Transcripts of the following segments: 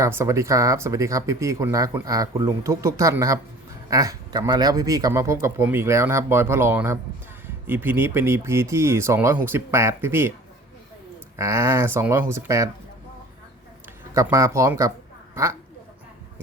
กับสวัสดีครับ สวัสดีครับพี่ๆคุณน้าคุณอาคุณลุงทุกทุกท่านนะครับอะกลับมาแล้วพี่ๆกลับมาพบกับผมอีกแล้วนะครับบอยพระรองนะครับ EP นี้เป็น EP ที่ 268 พี่ๆอ่า268 กลับมาพร้อมกับพระ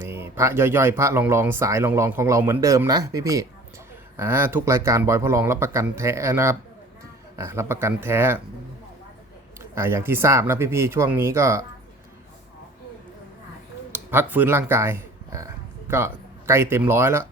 นี่พระย่อยๆ พระรองรองๆสายรองรองๆของเราเหมือนเดิมนะพี่ๆอ่าทุกรายการบอยพระรองรับประกันแท้นะครับอะรับประกันแท้อ่าอย่างที่ทราบนะพี่ๆช่วงนี้ก็ พักฟื้นร่างกายอ่าก็ใกล้เต็มร้อยแล้ว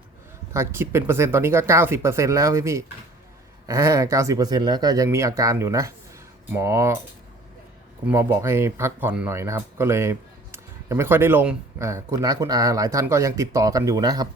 ถ้าคิดเป็นเปอร์เซ็นต์ตอนนี้ก็เก้าสิบเปอร์เซ็นต์แล้วพี่พี่อ่าเก้าสิบเปอร์เซ็นต์แล้วก็ยังมีอาการอยู่นะ หมอ คุณหมอบอกให้พักผ่อนหน่อยนะครับ ก็เลยยังไม่ค่อยได้ลงอ่าคุณน้าคุณอาหลายท่านก็ยังติดต่อกันอยู่นะครับ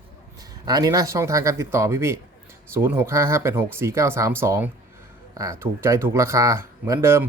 อะอันนี้นะช่องทางการติดต่อพี่พี่ศูนย์หกห้าห้าแปดหกสี่เก้าสามสองอ่าถูกใจถูกราคาเหมือนเดิม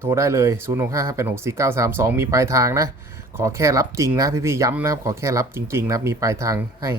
โทรได้เลย 0 6 5 5 8 6 4 9 3 2 มีปลายทางนะ ขอแค่รับจริงนะพี่ๆย้ำนะครับ ขอแค่รับจริงๆนะมีปลายทางให้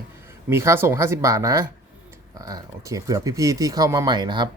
มีค่าส่ง 50 บาทนะอ่าโอเคเผื่อพี่ๆที่เข้ามาใหม่นะครับ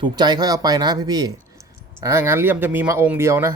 ถูกใจค่อยเอาไปนะพี่ๆอ่างานเลี่ยมจะมีมาองค์เดียวนะ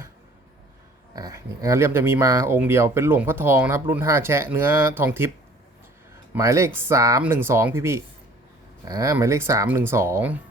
อ่างานเลี่ยมจะมีมาองค์เดียวเป็นหลวงพ่อทองนะครับ รุ่น 5 แชะเนื้อทองทิพย์หมายเลข 312 พี่ๆอ่าหมายเลข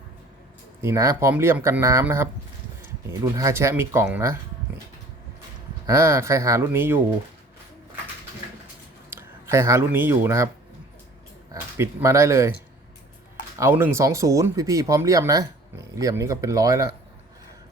312 นี่นะ พร้อมเลี่ยมกันน้ำนะครับนี่รุ่น 5 แชะมีกล่องนะ อ่าใครหารุ่นนี้อยู่ ใครหารุ่นนี้อยู่นะครับ ปิดมาได้เลย เอา120พี่พี่ๆพร้อมเลี่ยมนะเลี่ยมนี้ก็เป็นร้อยแล้ว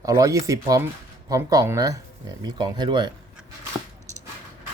เอา120พร้อมพร้อมกล่องนะเนี่ยมีกล่องให้ด้วย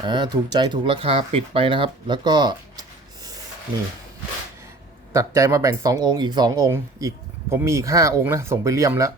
อ่าถูกใจถูกราคาปิดไปนะครับ แล้วก็นี่ตัดใจมาแบ่ง2องค์อีก2องค์ อีกผมมีอีก5องค์นะส่งไปเลี่ยมแล้ว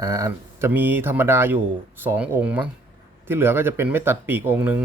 อ่าจะมีธรรมดาอยู่สององค์มั้ง ที่เหลือก็จะเป็นไม่ตัดปีกองค์หนึ่ง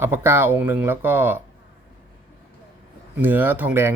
อัปปากาองค์หนึ่งแล้วก็เนื้อทองแดง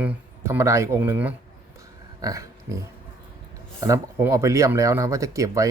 ธรรมดาอีกองค์หนึ่งมั้งอะนี่อันนั้นผมเอาไปเลี่ยมแล้วนะว่าจะเก็บไว้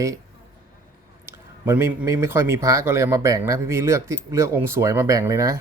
มันไม่ไม่ไม่ค่อยมีพระก็เลยมาแบ่งนะ พี่พี่ๆเลือกที่เลือกองค์สวยมาแบ่งเลยนะ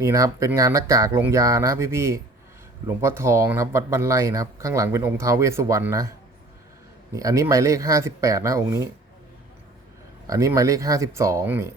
นี่นะครับ เป็นงานหน้ากากลงยานะพี่พี่ๆหลวงพ่อทองนะครับ วัดบ้านไร่นะครับ ข้างหลังเป็นองค์ท้าวเวสสุวรรณนะนี่อันนี้หมายเลขห้าสิบแปดนะองค์นี้ อันนี้หมายเลขห้าสิบสองนี่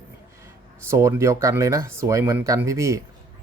โซนเดียวกันเลยนะ สวยเหมือนกันพี่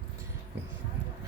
ๆนี่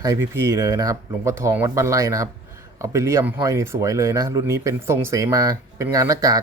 ให้พี่ๆเลยนะครับ หลวงพ่อทองวัดบ้านไร่นะครับ เอาไปเลี่ยมห้อยนี่สวยเลยนะ รุ่นนี้เป็นทรงเสมาเป็นงานหน้ากาก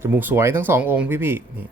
จมูกสวยทั้งสององค์พี่ๆนี่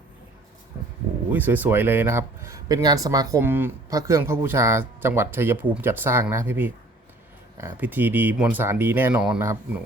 โอ้ยสวยๆเลยนะครับ เป็นงานสมาคมพระเครื่องพระบูชาจังหวัดชัยภูมิจัดสร้างนะพี่ๆอ่พิธีดีมวลสารดีแน่นอนนะครับหนู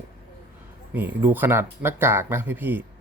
นี่ดูขนาดหน้ากากนะพี่พี่ๆ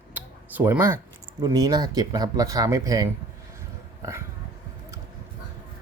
สวยมากรุ่นนี้น่าเก็บนะครับ ราคาไม่แพง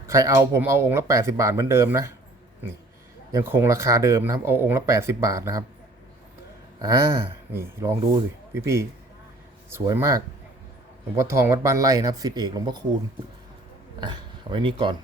ใครเอาผมเอาองค์ละแปดสิบาทเหมือนเดิมนะนี่ยังคงราคาเดิมนะครับ เอาองค์ละแปดสิบาทนะครับ อ่า นี่ลองดูสิพี่พี่ๆ สวยมาก หลวงพ่อทองวัดบ้านไร่นะครับสิทธิเอกหลวงพ่อคูณ อะเอาไว้นี่ก่อน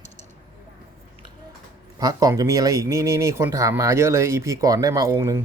พระกล่องจะมีอะไรอีกนี่นี่นี่คนถามมาเยอะเลย EP ก่อนได้มาองค์หนึ่ง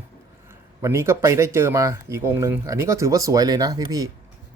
วันนี้ก็ไปได้เจอมาอีกองหนึ่งอันนี้ก็ถือว่าสวยเลยนะพี่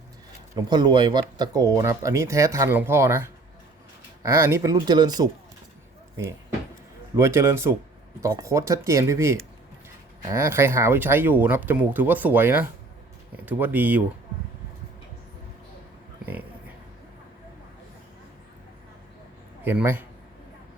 ๆหลวงพ่อรวยวัดตะโกนะครับ อันนี้แท้ทันหลวงพ่อนะอ่าอันนี้เป็นรุ่นเจริญสุขนี่รวยเจริญสุขต่อโค้ดชัดเจนพี่ๆอ่าใครหาไว้ใช้อยู่นะครับจมูกถือว่าสวยนะถือว่าดีอยู่นี่เห็นไหม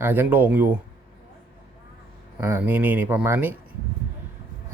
อ่ายังโด่งอยู่อ่านี่นี่นี่ประมาณนี้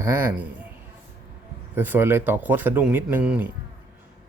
อ่านี่ สวยๆเลยต่อโคดสะดุ้งนิดนึงนี่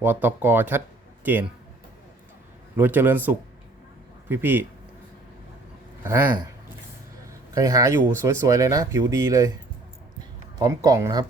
วตกชัดเจนรวยเจริญสุข พี่ๆอ่าใครหาอยู่สวยๆเลยนะ ผิวดีเลย พร้อมกล่องนะครับ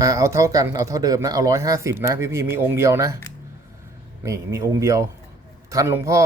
อ่าเอาเท่ากันเอาเท่าเดิมนะ เอาร้อยห้าสิบนะ พี่ๆมีองค์เดียวนะ นี่มีองค์เดียว ทันหลวงพ่อ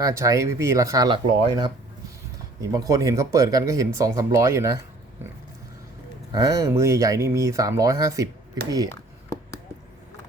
น่าใช้พี่ๆราคาหลักร้อยนะครับ นี่บางคนเห็นเขาเปิดกันก็เห็นสองสามร้อยอยู่นะ อ่ามือใหญ่ๆนี่มีสามร้อยห้าสิบพี่พี่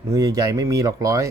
มือใหญ่ๆไม่มีหรอกร้อย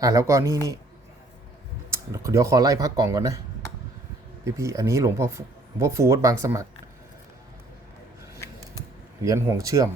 อะแล้วก็นี่นี่เดี๋ยวขอไล่พักกล่องก่อนนะ พี่พี่อันนี้หลวงพ่อฟูหลวงพ่อฟูวัดบางสมัครเหรียญห่วงเชื่อม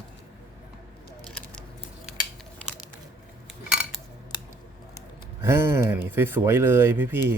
อ่า นี่สวยๆเลยพี่พี่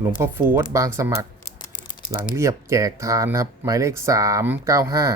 หลวงพ่อฟูวัดบางสมัคร หลังเรียบแจกทานนะครับ หมายเลขสามเก้าห้า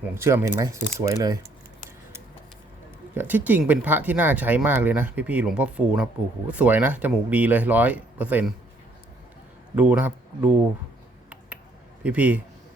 ห่วงเชื่อมเห็นไหมสวยๆเลยที่จริงเป็นพระที่น่าใช้มากเลยนะ พี่ๆหลวงพ่อฟูนะครับโอ้โหสวยนะจมูกดีเลยร้อยเปอร์เซ็นดูนะครับ ดู พี่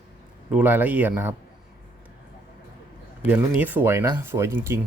ๆดูรายละเอียดนะครับเหรียญรุ่นนี้สวยนะ สวยจริง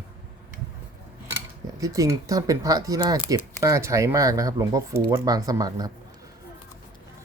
ๆที่จริงท่านเป็นพระที่น่าเก็บน่าใช้มากนะครับ หลวงพ่อฟูวัดบางสมัครนะครับ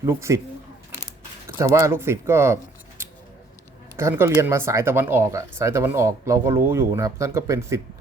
ลูกศิษย์ จะว่าลูกศิษย์ก็ท่านก็เรียนมาสายตะวันออกอะสายตะวันออกเราก็รู้อยู่นะครับ ท่านก็เป็นศิษย์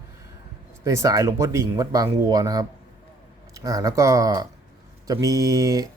ในสายหลวงพ่อดิ่งวัดบางวัวนะครับ อ่าแล้วก็จะมี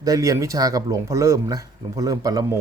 ได้เรียนวิชากับหลวงพ่อเริ่มนะหลวงพ่อเริ่มปรโม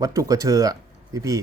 วัดจุกกระเชออะพี่พี่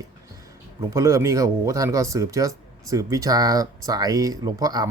หลวงพ่อเริ่มนี่ก็โอ้โหท่านก็สืบเชื้อสืบวิชาสายหลวงพ่ออ่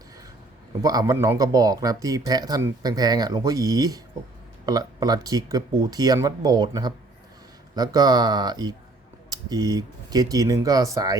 ำหลวงพ่ออ่ำวัดหนองกระบอกนะครับ ที่แพะท่านแพงๆอะหลวงพ่ออีประหลัดประหลัดขิกกับปู่เทียนวัดโบสถ์นะครับ แล้วก็อีกอีกเกจีหนึ่งก็สาย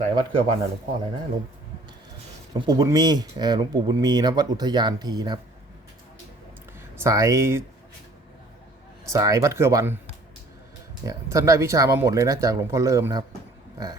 สายวัดเครือวันอะหลวงพ่ออะไรนะหลวงหลวงปู่บุญมีเออหลวงปู่บุญมีนะวัดอุทยานทีนะครับ สายสายวัดเครือวันเนี่ยท่านได้วิชามาหมดเลยนะจากหลวงพ่อเริ่มนะครับอ่า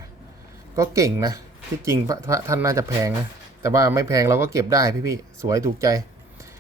ก็เก่งนะที่จริงพระพระท่านน่าจะแพงนะแต่ว่าไม่แพงเราก็เก็บได้พี่พี่สวยถูกใจ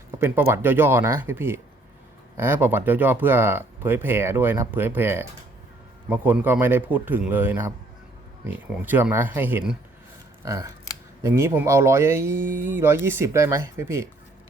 ก็เป็นประวัติย่อๆนะพี่พี่ ประวัติย่อๆเพื่อเผยแผ่ด้วยนะครับ เผยแผ่บางคนก็ไม่ได้พูดถึงเลยนะครับ นี่ห่วงเชื่อมนะให้เห็น อ่า อย่างนี้ผมเอาร้อยร้อยยี่สิบได้ไหมพี่พี่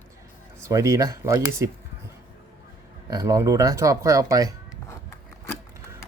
ๆสวยดีนะร้อยยี่สิบอ่าลองดูนะ ชอบค่อยเอาไป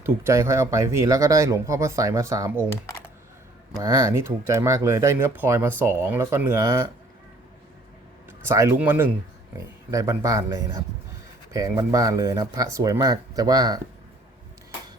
ถูกใจค่อยเอาไปพี่ แล้วก็ได้หลวงพ่อพระใสยมาสามองค์ มาอันนี้ถูกใจมากเลย ได้เนื้อพลอยมาสองแล้วก็เนื้อสายลุงมาหนึ่งนี่ได้บ้านๆเลยนะครับ แผงบ้านๆเลยนะพระสวยมาก แต่ว่า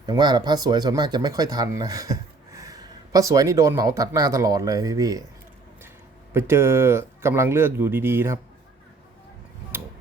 อย่างว่าละพระสวยส่วนมากจะไม่ค่อยทันนะพระสวยนี่โดนเหมาตัดหน้าตลอดเลยพี่พี่ๆไปเจอกำลังเลือกอยู่ดีๆนะครับ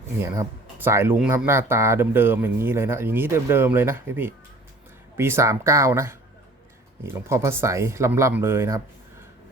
เนี่ยนะครับ สายลุงนะครับหน้าตาเดิมๆอย่างนี้เลยนะอย่างนี้เดิมๆเลยนะพี่พี่ๆปีสามเก้านะนี่หลวงพ่อพระใสล่ำๆเลยนะครับ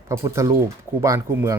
พระพุทธรูปคู่บ้านคู่เมือง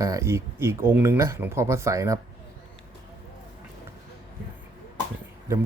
อ่าอีกอีกองค์หนึ่งนะหลวงพ่อพระใสนะครับ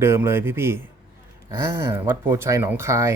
เดิมๆเลยพี่ๆอ่าวัดโพชัยหนองคาย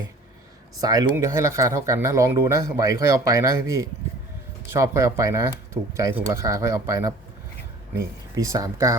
สายลุงเดี๋ยวให้ราคาเท่ากันนะ ลองดูนะไหวค่อยเอาไปนะพี่ๆชอบค่อยเอาไปนะ ถูกใจถูกราคาค่อยเอาไปนะนี่ปีสามเก้า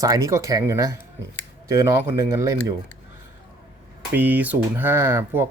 สายนี้ก็แข็งอยู่นะนี่เจอน้องคนหนึ่งกันเล่นอยู่ ปีศูนย์ห้าพวก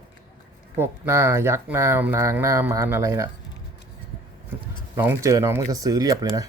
พวกหน้ายักษ์หน้านางหน้ามารอะไรนะ่ะน้องเจอน้องมันก็ซื้อเรียบเลยนะ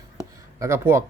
แล้วก็พวก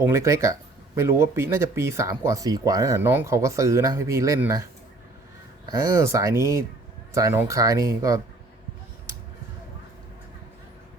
องค์เล็กๆอะ่ะ ไม่รู้ว่าปีน่าจะปีสามกว่าสี่กว่านะน้องเขาก็ซื้อนะพี่พี่เล่นนะเออสายนี้สายน้องคายนี่ก็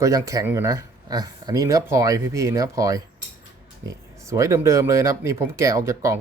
ก็ยังแข็งอยู่นะอะอันนี้เนื้อพลอยพี่พี่เนื้อพลอยนี่สวยเดิมๆเลยนะครับ นี่ผมแกะออกจากกล่อง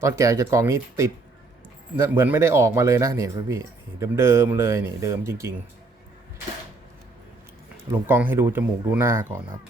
ตอนแกะออกจากกล่องนี้ติดเหมือนไม่ได้ออกมาเลยนะนี่พี่พี่เดิมๆเลยนี่เดิมจริง ๆ ลงกล้องให้ดูจมูกดูหน้าก่อนครับ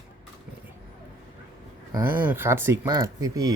อ่าคลาสสิกมากพี่พี่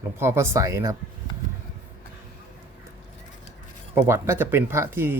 หลวงพ่อพระใสนะครับ ประวัติน่าจะเป็นพระที่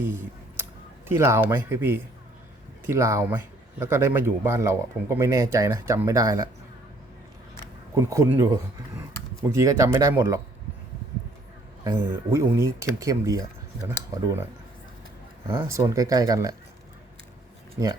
ที่ลาวไหมพี่พี่ที่ลาวไหมแล้วก็ได้มาอยู่บ้านเราอะ ผมก็ไม่แน่ใจนะจำไม่ได้ละคุ้นๆอยู่บางทีก็จำไม่ได้หมดหรอกเอออุ้ยองค์นี้เข้มๆดีอะเดี๋ยวนะขอดูหน่อยอ่าโซนใกล้ ๆ กันแหละ เนี่ย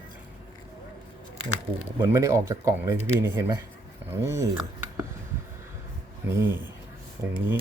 โอ้โหเหมือนไม่ได้ออกจากกล่องเลยพี่พี่ๆนี่เห็นไหม ออนี่องนี้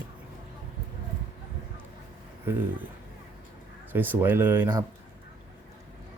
เออสวยๆเลยนะครับ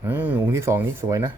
ออองค์ที่สองนี้สวยนะ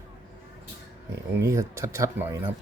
นี่องค์นี้ชัดๆหน่อยนะครับ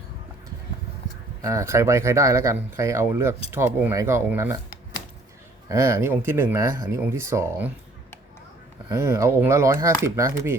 อ่า ใครไวใครได้แล้วกัน ใครเอาเลือกชอบองค์ไหนก็องค์นั้นอะอ่าอันนี้องค์ที่หนึ่งนะ อันนี้องค์ที่สองเออเอาองค์ละร้อยห้าสิบนะพี่พี่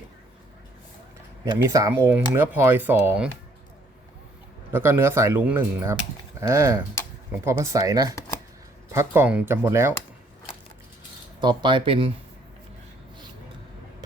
ๆเนี่ยมีสามองค์ เนื้อพลอยสอง แล้วก็เนื้อสายลุงหนึ่งนะครับอ่าหลวงพ่อพระใสนะ พักกล่องจะหมดแล้ว ต่อไปเป็น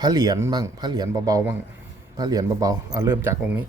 พระเหรียญบ้างพระเหรียญเบาๆบ้างพระเหรียญเบาๆเอาเริ่มจากองค์นี้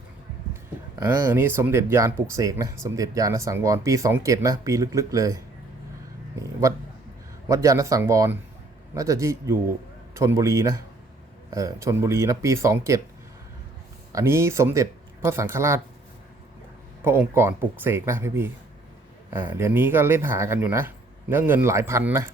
เออนี่สมเด็จยานปลุกเสกนะ สมเด็จยานสังวรปีสองเจ็ดนะ ปีลึกๆเลยนี่วัดวัดยานสังวรน่าจะที่อยู่ชนบุรีนะ เออชนบุรีนะ ปีสองเจ็ดอันนี้สมเด็จพระสังฆราช พระองค์ก่อนปลุกเสกนะพี่พี่เดี๋ยวนี้ก็เล่นหากันอยู่นะ เนื้อเงินหลายพันนะ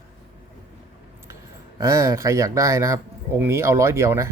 อ่าใครอยากได้นะครับ องค์นี้เอาร้อยเดียวนะ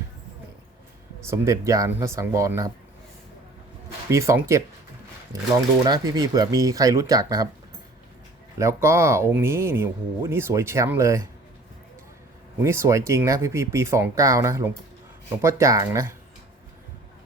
สมเด็จยานและสังบอลนะครับ ปีสองเจ็ดลองดูนะพี่ๆเผื่อมีใครรู้จักนะครับ แล้วก็องค์นี้นี่โอ้โหนี่สวยแชมป์เลยองค์นี้สวยจริงนะพี่ๆปีสองเก้านะหลวงหลวงพ่อจางนะ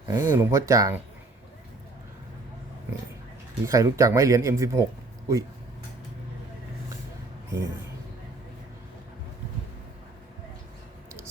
เออหลวงพ่อจาง มีใครรู้จักไหมเหรียญ M16 อุ้ยนี่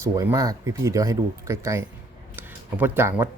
สวยมากพี่ๆเดี๋ยวให้ดูใกล้ๆหลวงพ่อจางวัด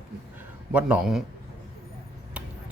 วัดหนอง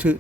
ชื่อ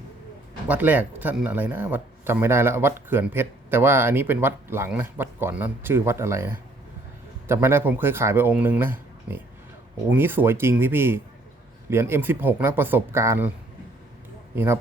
วัดแรกท่านอะไรนะ วัดจำไม่ได้แล้ว วัดเขื่อนเพชรแต่ว่าอันนี้เป็นวัดหลังนะวัดก่อนนั้นชื่อวัดอะไรนะจำไม่ได้ผมเคยขายไปองค์นึงนะนี่องค์นี้สวยจริงพี่พี่ๆเหรียญ M16 นะประสบการณ์นี่ครับ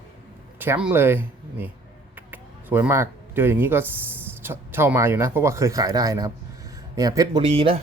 แชมป์เลยนี่ สวยมากเจออย่างนี้ก็เช,ช่ามาอยู่นะ เพราะว่าเคยขายได้นะครับ เนี่ยเพชรบุรีนะ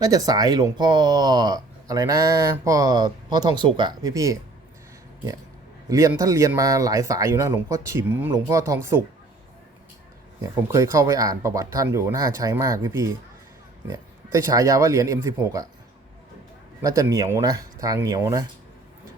น่าจะสายหลวงพ่ออะไรนะ พ่อพ่อทองสุกอะ่ะ พี่พี่เนี่ยเรียนท่านเรียนมาหลายสายอยู่นะ หลวงพ่อฉิมหลวงพ่อทองสุกเนี่ยผมเคยเข้าไปอ่านประวัติท่านอยู่น่าใช้มากพี่พี่เนี่ยได้ฉายาว่าเหรียญ M16 อะ่ะน่าจะเหนียวนะ ทางเหนียวนะ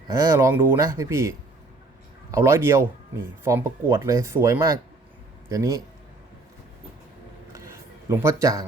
เออลองดูนะพี่พี่ เอาร้อยเดียว นี่ ฟอร์มประกวดเลยสวยมาก เดี๋ยวนี้ หลวงพ่อจาง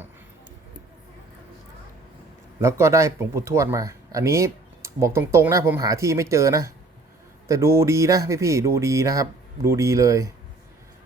แล้วก็ได้หลวงปู่ทวดมา อันนี้บอกตรงๆนะ ผมหาที่ไม่เจอนะ แต่ดูดีนะพี่ๆดูดีนะครับ ดูดีเลย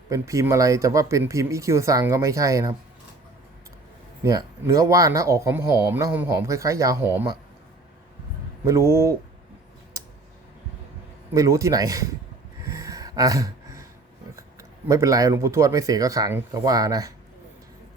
เป็นพิมพ์อะไรแต่ว่าเป็นพิมพ์อีคิวซังก็ไม่ใช่นะครับ เนี่ย เนื้อว่านนะออกหอมๆนะหอมๆคล้ายๆ ยาหอมอะ่ะ ไม่รู้ ไม่รู้ที่ไหน อะไม่เป็นไรหลวงปู่ทวดไม่เสกก็ขังก็ว่านะ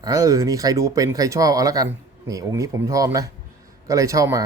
เออนี่ใครดูเป็นใครชอบเอาละกัน นี่องค์นี้ผมชอบนะ ก็เลยเช่ามา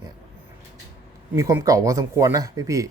เนี่ยมีความเก่าพอสมควรนะพี่พี่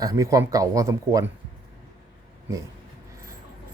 อะมีความเก่าพอสมควร นี่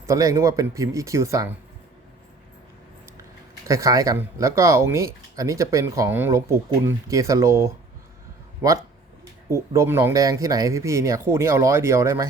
ตอนแรกนึกว่าเป็นพิมพ์ EQ สั่งคล้าย ๆกัน แล้วก็องค์นี้ อันนี้จะเป็นของหลวงปู่กุลเกสโล วัด อุดมหนองแดงที่ไหนพี่ๆเนี่ยคู่นี้เอาร้อยเดียวได้ไหม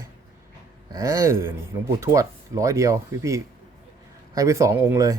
เออนี่หลวงปู่ทวดร้อยเดียวพี่ๆให้ไปสององค์เลย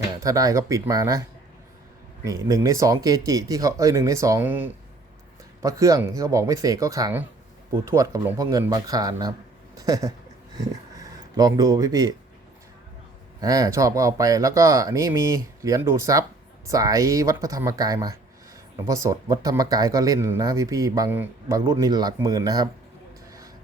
อ่าถ้าได้ก็ปิดมานะ นี่หนึ่งในสองเกจิที่เขาเอ้ยหนึ่งในสองพระเครื่องที่เขาบอกไม่เสกก็ขังปู่ทวดกับหลวงพ่อเงินบางคารนะครับ ลองดูพี่พี่ๆอ่าชอบก็เอาไป แล้วก็อันนี้มีเหรียญดูดซับสายวัดพระธรรมกายมา ลวงพ่อสดวัดธรรมกายก็เล่นนะพี่ๆบางบางรุ่นนี่หลักหมื่นนะครับ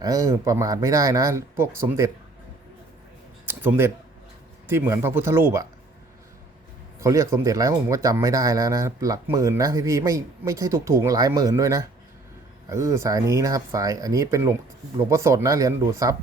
เออประมาทไม่ได้นะ พวกสมเด็จ สมเด็จที่เหมือนพระพุทธรูปอะ่ะเขาเรียกสมเด็จอะไรผมก็จำไม่ได้แล้วนะหลักหมื่นนะพี่ๆไม่ไม่ใช่ถูกถูกๆหลายหมื่นด้วยนะเออสายนี้นะครับ สายอันนี้เป็นหลวงหลวงพ่อสดนะเหรียญดูดซับ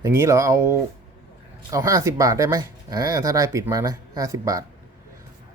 อย่างนี้เหรอเอาเอาห้าสิบาทได้ไหมอ่าถ้าได้ปิดมานะห้าสิบบาท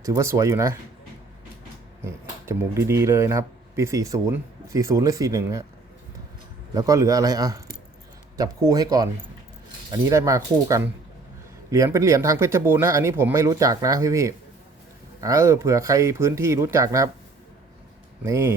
ถือว่าสวยอยู่นะ นี่จมูกดีๆเลยนะครับ ปีสี่ศูนย์สี่ศูนย์หรือสี่หนึ่งะแล้วก็เหลืออะไรอะ จับคู่ให้ก่อน อันนี้ได้มาคู่กัน เหรียญเป็นเหรียญทางเพชรบูรณ์นะ อันนี้ผมไม่รู้จักนะพี่พี่ๆเออเผื่อใครพื้นที่รู้จักนะครับ นี่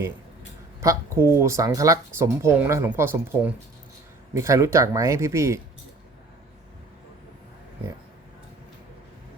พระครูสังฆลักษณ์สมพงษ์นะหลวงพ่อสมพงษ์มีใครรู้จักไหมพี่พี่ๆเนี่ย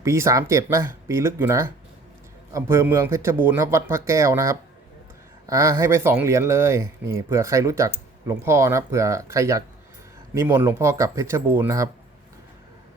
ปีสามเจ็ดนะ ปีลึกอยู่นะ อำเภอเมืองเพชรบูรณ์ครับวัดพระแก้วนะครับอ่าให้ไปสองเหรียญเลยนี่เผื่อใครรู้จักหลวงพ่อนะเผื่อใครอยากนิมนต์หลวงพ่อกับเพชรบูรณ์นะครับ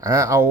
อ่าเอา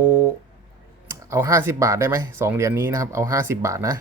เอาห้าสิบาทได้ไหมสองเหรียญนี้นะครับ เอาห้าสิบาทนะ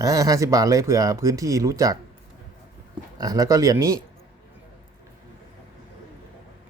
อ่าห้าสิบาทเลยเผื่อพื้นที่รู้จักอะแล้วก็เหรียญนี้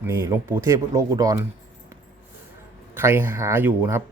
นี่หลวงปู่เทพโลกุดรใครหาอยู่นะครับ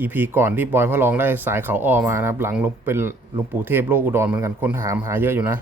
อีพีก่อนที่บอยพระรองได้สายเขาอ้อมานะครับ หลังลงเป็นหลวงปู่เทพโลกอุดรเหมือนกันคนหามหาเยอะอยู่นะ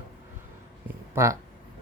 พระ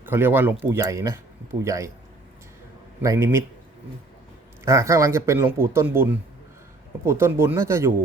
เขาเรียกว่าหลวงปู่ใหญ่นะหลวงปู่ใหญ่ ในนิมิตอ่าข้างหลังจะเป็นหลวงปู่ต้นบุญหลวงปู่ต้นบุญน่าจะอยู่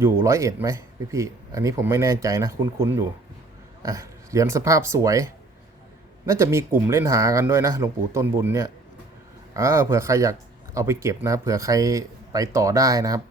อยู่ร้อยเอ็ดไหมพี่พี่อันนี้ผมไม่แน่ใจนะ คุ้นๆอยู่อะเหรียญสภาพสวย น่าจะมีกลุ่มเล่นหากันด้วยนะหลวงปู่ต้นบุญเนี่ยเออเผื่อใครอยากเอาไปเก็บนะเผื่อใคร ไปต่อได้นะครับ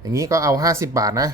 อย่างนี้ก็เอาห้าสิบบาทนะ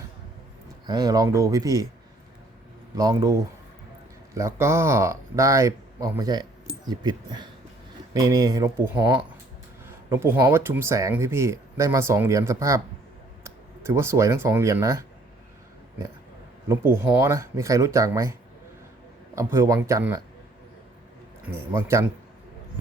ออลองดูพี่ๆลองดู แล้วก็ได้อ๋อไม่ใช่หยิบผิด นี่นี่หลวงปู่ฮ้อหลวงปู่ฮ้อวัดชุมแสงพี่ๆได้มาสองเหรียญสภาพ ถือว่าสวยทั้งสองเหรียญนะเนี่ยหลวงปู่ฮ้อนะมีใครรู้จักไหมอำเภอวังจันทร์อะนี่วังจันทร์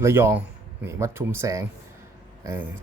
ระยองนี่วัดชุมแสง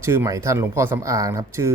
ชื่อใหม่ท่านหลวงพ่อสำอางนะครับ ชื่อ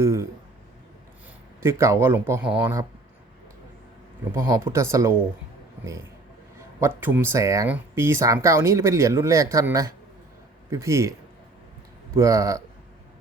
ที่เก่าก็หลวงพ่อฮอนะครับ หลวงพ่อฮอพุทธสโลนี่วัดชุมแสงปีสามเก้านี้เป็นเหรียญรุ่นแรกท่านนะ พี่พี่ๆเผื่อ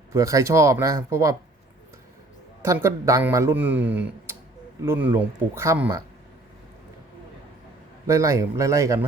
เผื่อใครชอบนะ เพราะว่าท่านก็ดังมารุ่นรุ่นหลวงปู่ค่ำอะไล่ไล่ไล่ไล่กันไหม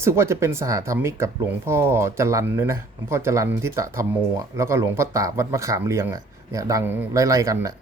รู้สึกว่าจะเป็นสหธรรมิกกับหลวงพ่อจรันด้วยนะหลวงพ่อจรันทิตะธรรมโม แล้วก็หลวงพ่อตาบวัดมะขามเรียงอะเนี่ยดังไล่ไล่กันน่ะ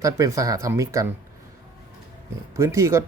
ท่านเป็นสหธรรมิกกัน พื้นที่ก็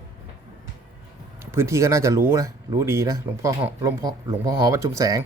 พื้นที่ก็น่าจะรู้นะรู้ดีนะหลวงพ่อหอหลวงพ่อหลวงพ่อหอวัดจุมแสง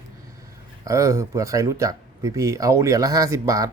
เออเผื่อใครรู้จักพี่ๆเอาเหรียญละห้าสิบบาท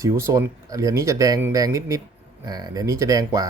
ผิวโซนเหรียญนี้จะแดงแดงนิดๆอ่าเหรียญนี้จะแดงกว่า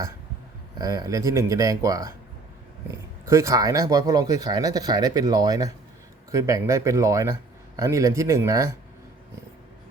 เออเหรียญที่หนึ่งจะแดงกว่านี่ เคยขายนะบอยพอลองเคยขายน่าจะขายได้เป็นร้อยนะ เคยแบ่งได้เป็นร้อยนะอันนี้เหรียญที่หนึ่งนะ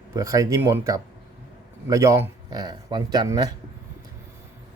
เผื่อใครนิมนต์กับระยองอ่าวังจันนะ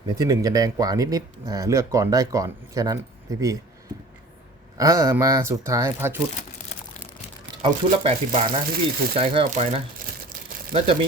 เหรียญที่หนึ่งจะแดงกว่านิดๆอ่าเลือกก่อนได้ก่อนแค่นั้นพี่ๆอ่ามาสุดท้ายพระชุด เอาชุดละแปดสิบาทนะพี่ๆถูกใจค่อยเอาไปนะน่าจะมี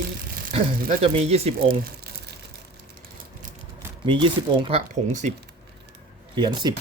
น่าจะมียี่สิบองค์มียี่สิบองค์พระผงสิบเหรียญสิบ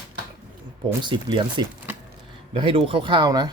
ผงสิบเหรียญสิบเดี๋ยวให้ดูคร่าวๆนะ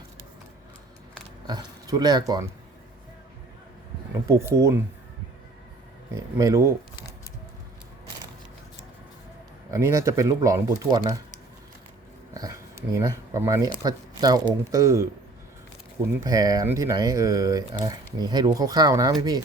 อะ ชุดแรกก่อนหลวงปู่คูณนี่ไม่รู้ อันนี้น่าจะเป็นรูปหล่อหลวงปู่ทวดนะ อะ นี่นะ ประมาณนี้พระเจ้าองค์ตื้อขุนแผนที่ไหนเอ่ย อะ นี่ให้ดูคร่าวๆนะพี่พี่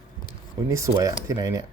ๆอุ้ยนี่สวยอะที่ไหนเนี่ย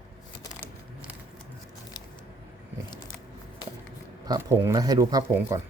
พระผงนะให้ดูพระผงก่อน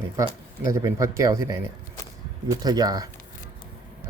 นี่พระน่าจะเป็นพระแก้วที่ไหนเนี่ยยุทธยา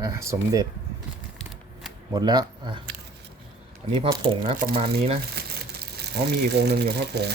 อะสมเด็จ หมดแล้วอะอันนี้พระผงนะประมาณนี้นะอ๋อมีอีกองค์หนึ่งอยู่พระผง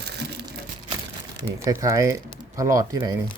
นี่คล้ายๆพระหลอดที่ไหนนี่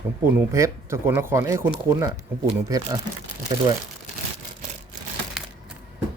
หลวงปู่หนูเพชรสกลนครเอ้คุ้นๆอะหลวงปู่หนูเพชรอะไปด้วย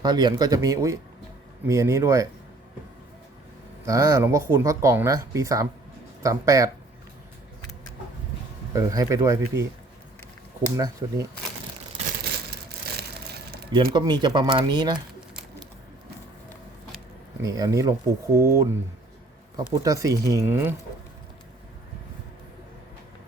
พระเหรียญก็จะมีอุ้ยมีอันนี้ด้วย อ่าหลวงพ่อคูณพระกล่องนะ ปีสามสามแปดเออ ให้ไปด้วยพี่ๆ คุ้มนะ ชุดนี้ เหรียญก็มีจะประมาณนี้นะ นี่อันนี้หลวงปู่คูณ พระพุทธสีหิง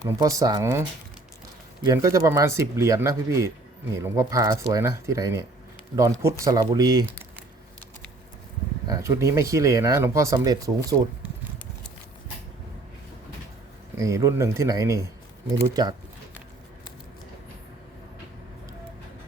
หลวงพ่อสัง เหรียญก็จะประมาณสิบเหรียญนะพี่พี่ๆนี่หลวงพ่อพาสวยนะ ที่ไหนเนี่ย ดอนพุทธสระบุรี ชุดนี้ไม่ขี้เหร่นะ หลวงพ่อสำเร็จสูงสุด นี่ รุ่นหนึ่งที่ไหนนี่ ไม่รู้จัก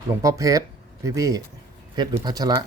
หลวงพ่อเพชร พี่พี่เพชรหรือพัชระ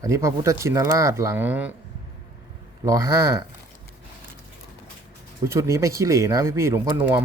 อันนี้พระพุทธชินราชหลังรอห้าชุดนี้ไม่ขี้เหร่นะพี่พี่หลวงพ่อนวม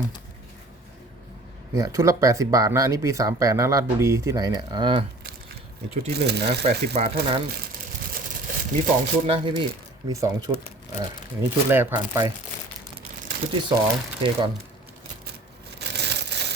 เนี่ยชุดละแปดสิบาทนะ อันนี้ปีสามแปดนะราชบุรีที่ไหนเนี่ย อ่าชุดที่หนึ่งนะแปดสิบาทเท่านั้น มีสองชุดนะพี่พี่มีสองชุด อ่าอันนี้ชุดแรกผ่านไป ชุดที่สองเทก่อน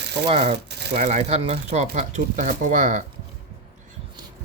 เพราะว่าหลายๆท่านนะชอบพระชุดนะครับ เพราะว่า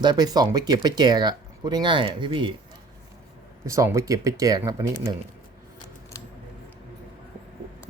ได้ไปส่องไปเก็บไปแจกอะ่ะพูดง่ายๆอะพี่พี่ไปส่องไปเก็บไปแจกนะครับอันนี้หนึ่ง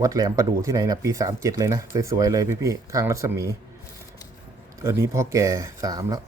วัดแหลมประดูที่ไหนนะปีสามเจ็ดเลยนะ สวยๆเลยพี่พี่ข้างรัศมีอันนี้พ่อแก่สามแล้ว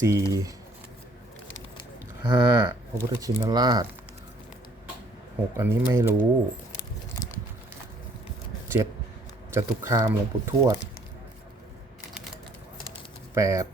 สี่ ห้าพระพุทธชินราชหกอันนี้ไม่รู้เจ็ดจตุคามหลวงปู่ทวดแปด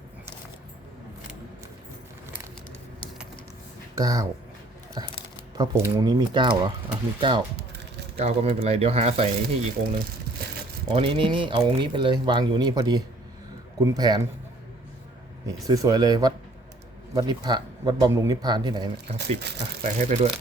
เก้าพระผงองค์นี้มีเก้าเหรออะมีเก้าเก้าก็ไม่เป็นไร เดี๋ยวหาใส่ที่อีกองค์หนึ่งอ๋อ นี่นี่นี่เอาองค์นี้ไปเลยวางอยู่นี่พอดี คุณแผน นี่ สวย ๆ เลยวัด วัดนิพพานวัดบำรุงนิพพานที่ไหนเนี่ยสิบอะใส่ให้ไปด้วย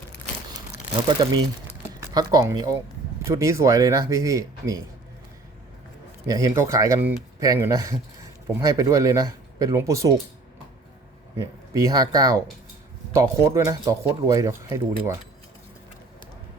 แล้วก็จะมีพระกล่องนี่โอ้ชุดนี้สวยเลยนะพี่พี่ๆนี่ เนี่ยเห็นเขาขายกันแพงอยู่นะ ผมให้ไปด้วยเลยนะ เป็นหลวงปู่สุกเนี่ยปีห้าเก้าต่อโค้ดด้วยนะ ต่อโค้ดรวยเดี๋ยวให้ดูดีกว่า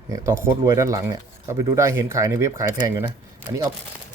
เนี่ยต่อโค้ดรวยด้านหลังเนี่ยเอาไปดูได้เห็นขายในเว็บขายแพงอยู่นะ อันนี้เอา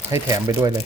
ให้แถมไปด้วยเลย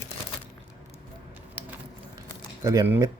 กระเหรียญเม็ด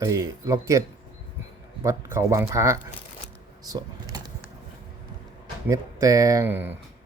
เออ้ล็อกเก็ต วัดเขาบางพระสเม็ดแตง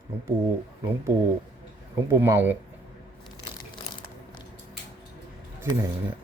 หลวงปู่หลวงปู่หลวงปู่เมา ที่ไหนเนี่ย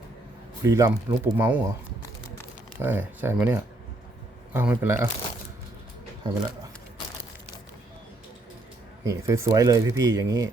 บุรีรัมย์หลวงปู่เมาเหรอใช่ใช่ไหมเนี่ยอ้าวไม่เป็นไรอะหายไปแล้วนี่สวยๆเลยพี่ๆอย่างนี้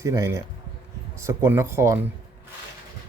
ที่ไหนเนี่ย สกลนคร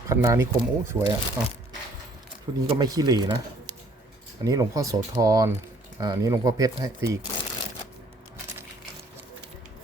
พัฒนานิคมโอ้สวยอะ่ะเอา ชุดนี้ก็ไม่ขี้เหร่นะ อันนี้หลวงพ่อโสธรอ่าอันนี้หลวงพ่อเพชรให้ตีก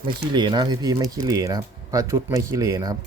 ไม่ขี้เหร่นะพี่ๆไม่ขี้เหร่นะครับพระชุดไม่ขี้เหร่นะครับ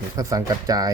นี่พระสังกัจจาย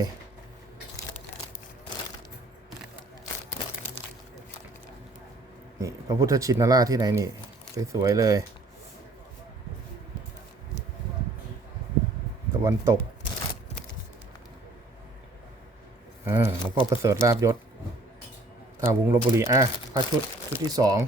นี่พระพุทธชินราชที่ไหนนี่สวยๆเลย ตะวันตก อ่าหลวงพ่อประเสริฐลาบยศท่าวงลบบุรีอะผ้าชุดชุดที่สอง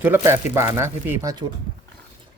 ชุดละแปดสิบาทนะพี่พี่ผ้าชุด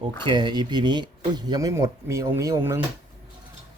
โอเค EP นี้อุ้ยยังไม่หมดมีองค์นี้องค์นึง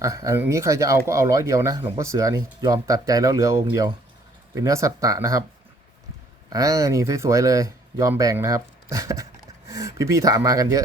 อะอันนี้ใครจะเอาก็เอาร้อยเดียวนะหลวงพ่อเสือนี่ยอมตัดใจแล้วเหลือองค์เดียว เป็นเนื้อสัตตะนะครับอ่านี่สวยๆเลย ยอมแบ่งนะครับ พี่ๆถามมากันเยอะ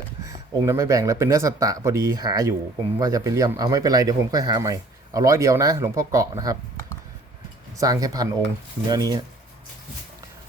องค์นั้นไม่แบ่งแล้วเป็นเนื้อสัตตะพอดีหาอยู่ ผมว่าจะไปเลี่ยมเอาไม่เป็นไรเดี๋ยวผมค่อยหาใหม่เอาร้อยเดียวนะ หลวงพ่อเกาะนะครับ สร้างแค่พันองค์เนื้อนี้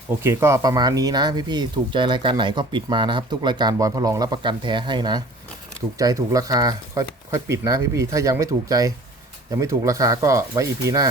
โอเคก็ประมาณนี้นะ พี่ๆถูกใจรายการไหนก็ปิดมานะครับ ทุกรายการบอยพลองรับประกันแท้ให้นะ ถูกใจถูกราคาค่อยค่อยปิดนะพี่ๆถ้ายังไม่ถูกใจ ยังไม่ถูกราคาก็ไว้อีพีหน้า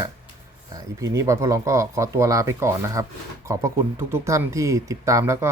อีพีนี้บอยพลองก็ขอตัวลาไปก่อนนะครับ ขอบพระคุณทุกๆท่านที่ติดตามแล้วก็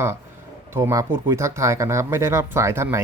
โทรมาพูดคุยทักทายกันนะครับ ไม่ได้รับสายท่านไหน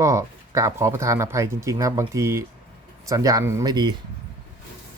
ก็กราบขอประทานอภัยจริง ๆ นะครับ บางทีสัญญาณไม่ดี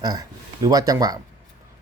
อ่าหรือว่าจังหวะ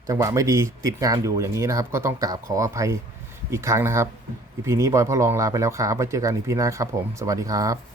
จังหวะไม่ดีติดงานอยู่อย่างนี้นะครับ ก็ต้องกราบขออภัยอีกครั้งนะครับอีพีนี้บอยพ่อรองลาไปแล้วครับไว้เจอกันอีพีหน้าครับผม สวัสดีครับ